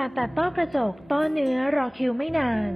ผ่าตัดต้อกระจก ต้อเนื้อรอคิวไม่นาน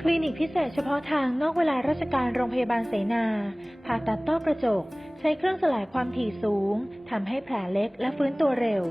คลินิกพิเศษเฉพาะทางนอกเวลาราชการโรงพยาบาลเสนา ผ่าตัดต้อกระจก ใช้เครื่องสลายความถี่สูงทำให้แผลเล็กและฟื้นตัวเร็ว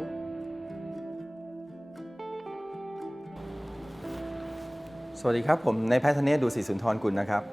สวัสดีครับ ผมนายแพทย์ธเนศดูศรีสุนทรกุลนะครับ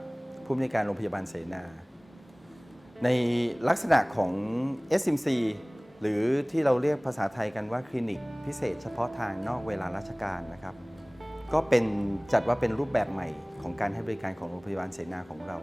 ผู้อำนวยการโรงพยาบาลเสนา ในลักษณะของ SMC หรือที่เราเรียกภาษาไทยกันว่าคลินิกพิเศษเฉพาะทางนอกเวลาราชการนะครับ ก็เป็นจัดว่าเป็นรูปแบบใหม่ของการให้บริการของโรงพยาบาลเสนาของเรา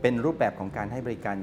เป็นรูปแบบของการให้บริการ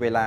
เวลา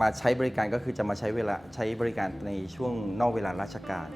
มาใช้บริการก็คือจะมาใช้เวลาใช้บริการในช่วงนอกเวลาราชการ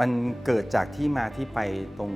มันเกิดจากที่มาที่ไปตรง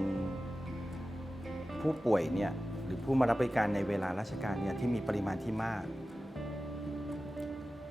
ผู้ป่วยเนี่ย รือผู้มารับบริการในเวลาราชการเนี่ยที่มีปริมาณที่มาก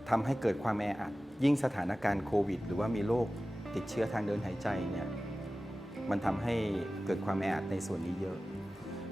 ทำให้เกิดความแออัด ยิ่งสถานการณ์โควิด หรือว่ามีโรคติดเชื้อทางเดินหายใจเนี่ยมันทำให้เกิดความแออัดในส่วนนี้เยอะ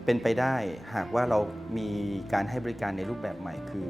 เป็นไปได้หากว่าเรามีการให้บริการในรูปแบบใหม่คือ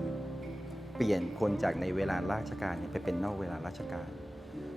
เปลี่ยนคนจากในเวลาราชการไปเป็นนอกเวลาราชการ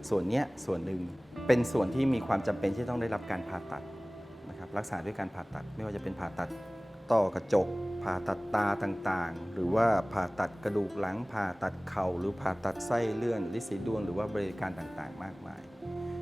ส่วนเนี้ยส่วนหนึ่งเป็นส่วนที่มีความจำเป็นที่ต้องได้รับการผ่าตัดนะครับรักษาด้วยการผ่าตัดไม่ว่าจะเป็นผ่าตัด ต้อกระจก ผ่าตัดตาต่างๆ หรือว่าผ่าตัดกระดูกหลัง ผ่าตัดเข่า หรือผ่าตัดไส้เลื่อนลิสีดวงหรือว่าบริการต่างๆ มากมาย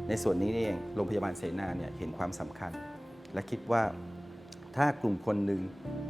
ในส่วนนี้เองโรงพยาบาลเสนาเนี่ยเห็นความสำคัญ และคิดว่าถ้ากลุ่มคนหนึ่ง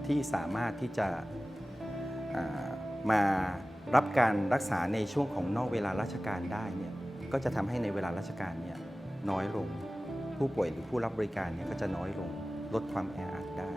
ที่สามารถที่จะามารับการรักษาในช่วงของนอกเวลาราชการได้เนี่ยก็จะทำให้ในเวลาราชการเนี่ยน้อยลง ผู้ป่วยหรือผู้รับบริการเนี่ยก็จะน้อยลง ลดความแออัดได้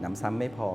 หนำซ้ำไม่พอ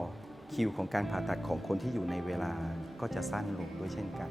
คิวของการผ่าตัดของคนที่อยู่ในเวลาก็จะสั้นลงด้วยเช่นกัน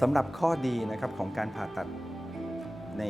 สำหรับข้อดีนะครับของการผ่าตัดใน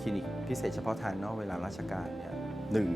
คลินิกพิเศษเฉพาะทางนอกเวลาราชการเนี่ยหนึ่ง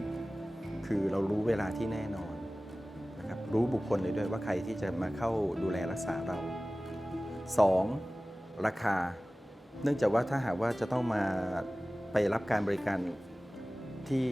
คือเรารู้เวลาที่แน่นอนนะครับรู้บุคคลเลยด้วยว่าใครที่จะมาเข้าดูแลรักษาเรา 2. ราคา เนื่องจากว่าถ้าหากว่าจะต้องมาไปรับการบริการที่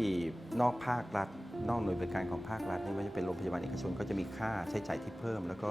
นอกภาครัฐ นอกหน่วยบริการของภาครัฐไม่ว่าจะเป็นโรงพยาบาลเอกชน ก็จะมีค่าใช้จ่ายที่เพิ่ม แล้วก็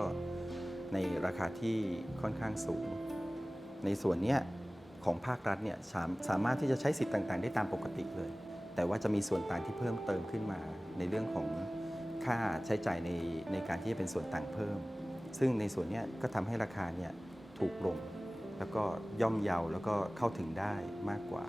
ในราคาที่ค่อนข้างสูง ในส่วนนี้ของภาครัฐเนี่ยสามสามารถที่จะใช้สิทธิ์ต่างๆ ได้ตามปกติเลย แต่ว่าจะมีส่วนต่างที่เพิ่มเติมขึ้นมา ในเรื่องของค่าใช้จ่ายในในการที่จะเป็นส่วนต่างเพิ่ม ซึ่งในส่วนนี้ก็ทำให้ราคาเนี่ยถูกลง แล้วก็ย่อมเยาแล้วก็เข้าถึงได้มากกว่า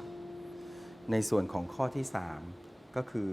ในส่วนของข้อที่ 3 ก็คือ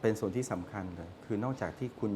เป็นส่วนที่สำคัญเลย คือนอกจากที่คุณ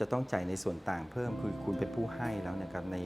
จะต้องจ่ายในส่วนต่างเพิ่มคือคุณเป็นผู้ให้แล้วเนะครับใน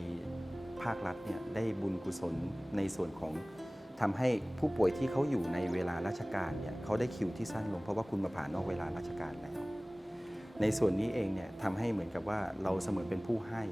ภาครัฐเนี่ยได้บุญกุศลในส่วนของทำให้ผู้ป่วยที่เขาอยู่ในเวลาราชการเนี่ยเขาได้คิวที่สั้นลงเพราะว่าคุณมาผ่านนอกเวลาราชการแล้ว ในส่วนนี้เองเนี่ยทำให้เหมือนกับว่าเราเสมือนเป็นผู้ให้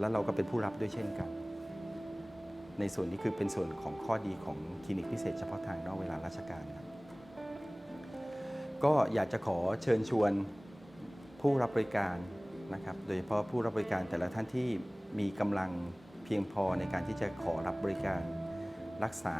แล้วเราก็เป็นผู้รับด้วยเช่นกัน ในส่วนนี้คือเป็นส่วนของข้อดีของคลินิกพิเศษเฉพาะทางนอกเวลาราชการครับ ก็อยากจะขอเชิญชวนผู้รับบริการนะครับ โดยเฉพาะผู้รับบริการแต่ละท่านที่มีกำลังเพียงพอในการที่จะขอรับบริการรักษา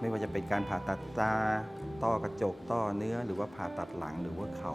ไม่ว่าจะเป็นการผ่าตัดตา ต้อกระจก ต้อเนื้อ หรือว่าผ่าตัดหลังหรือว่าเข่า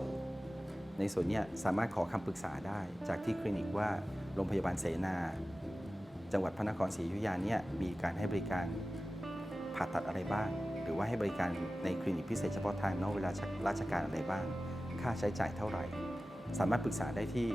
ในส่วนนี้สามารถขอคำปรึกษาได้ จากที่คลินิกว่าโรงพยาบาลเสนา จังหวัดพระนครศรีอยุธยาเนี่ยมีการให้บริการผ่าตัดอะไรบ้าง หรือว่าให้บริการในคลินิกพิเศษเฉพาะทางนอกเวลาราชการอะไรบ้าง ค่าใช้จ่ายเท่าไหร่ สามารถปรึกษาได้ที่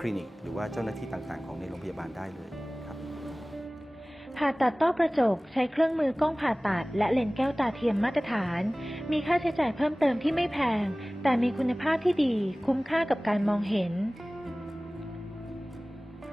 คลินิก หรือว่าเจ้าหน้าที่ต่างๆ ของในโรงพยาบาลได้เลยครับ ผ่าตัดต้อกระจกใช้เครื่องมือกล้องผ่าตัด และเลนส์แก้วตาเทียมมาตรฐาน มีค่าใช้จ่ายเพิ่มเติมที่ไม่แพง แต่มีคุณภาพที่ดี คุ้มค่ากับการมองเห็น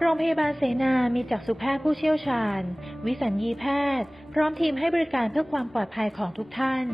โรงพยาบาลเสนา มีจักษุแพทย์ผู้เชี่ยวชาญ วิสัญญีแพทย์ ร้อมทีมให้บริการเพื่อความปลอดภัยของทุกท่าน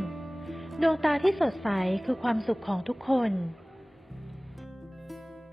ดวงตาที่สดใสคือความสุขของทุกคน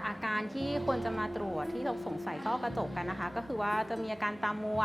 อาการที่ควรจะมาตรวจที่เราสงสัยต้อกระจกกันนะคะ ก็คือว่าจะมีอาการตามัว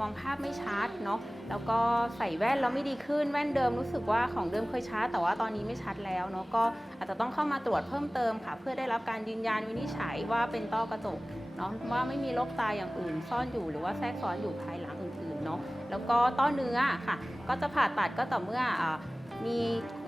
มองภาพไม่ชัดเนาะแล้วก็ใส่แว่นแล้วไม่ดีขึ้นแว่นเดิมรู้สึกว่าของเดิมเคยชัดแต่ว่าตอนนี้ไม่ชัดแล้วเนาะก็อาจจะต้องเข้ามาตรวจเพิ่มเติมค่ะ เพื่อได้รับการยืนยันวินิจฉัยว่าเป็นต้อกระจกเนาะว่าไม่มีโรคตาอย่างอื่นซ่อนอยู่หรือว่าแทรกซ้อนอยู่ภายหลังอื่น เนาะแล้วก็ต้อเนื้อค่ะ ก็จะผ่าตัดก็ต่อเมื่ออมี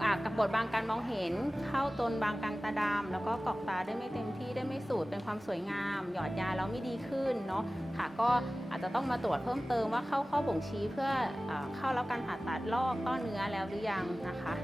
อกระบดบางการมองเห็น เข้าตนบางกลางตาดำแล้วก็กรอกตาได้ไม่เต็มที่ได้ไม่สูดเป็นความสวยงาม หยอดยาแล้วไม่ดีขึ้นเนาะค่ะก็อาจจะต้องมาตรวจเพิ่มเติมว่าเข้าข้อบ่งชี้เพื่อเอเข้ารับการผ่าตัดลอกต้อเนื้อแล้วหรือยังนะคะ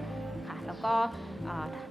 ค่ะแล้วก็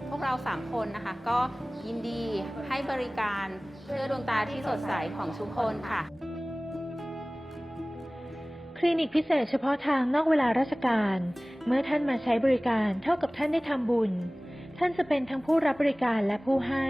พวกเรา 3 คนนะคะ ก็ยินดีให้บริการเพื่อดวงตาที่สดใสของทุกคนค่ะ คลินิกพิเศษเฉพาะทางนอกเวลาราชการ เมื่อท่านมาใช้บริการเท่ากับท่านได้ทำบุญ ท่านจะเป็นทั้งผู้รับบริการและผู้ให้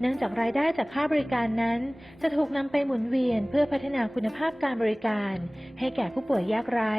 เนื่องจากรายได้จากค่าบริการนั้น จะถูกนำไปหมุนเวียนเพื่อพัฒนาคุณภาพการบริการ ให้แก่ผู้ป่วยยากไร้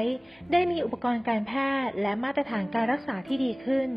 ได้มีอุปกรณ์การแพทย์ และมาตรฐานการรักษาที่ดีขึ้น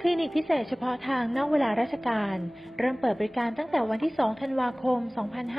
คลินิกพิเศษเฉพาะทางนอกเวลาราชการ เริ่มเปิดบริการตั้งแต่วันที่ 2 ธันวาคม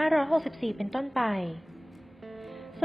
2564 เป็นต้นไป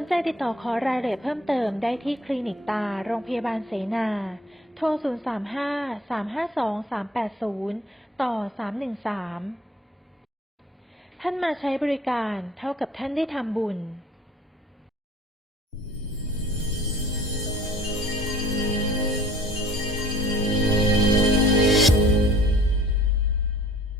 นใจติดต่อขอรายละเอียดเพิ่มเติมได้ที่คลินิกตา โรงพยาบาลเสนา โทร 035 352 380 ต่อ 313 ท่านมาใช้บริการเท่ากับท่านได้ทำบุญ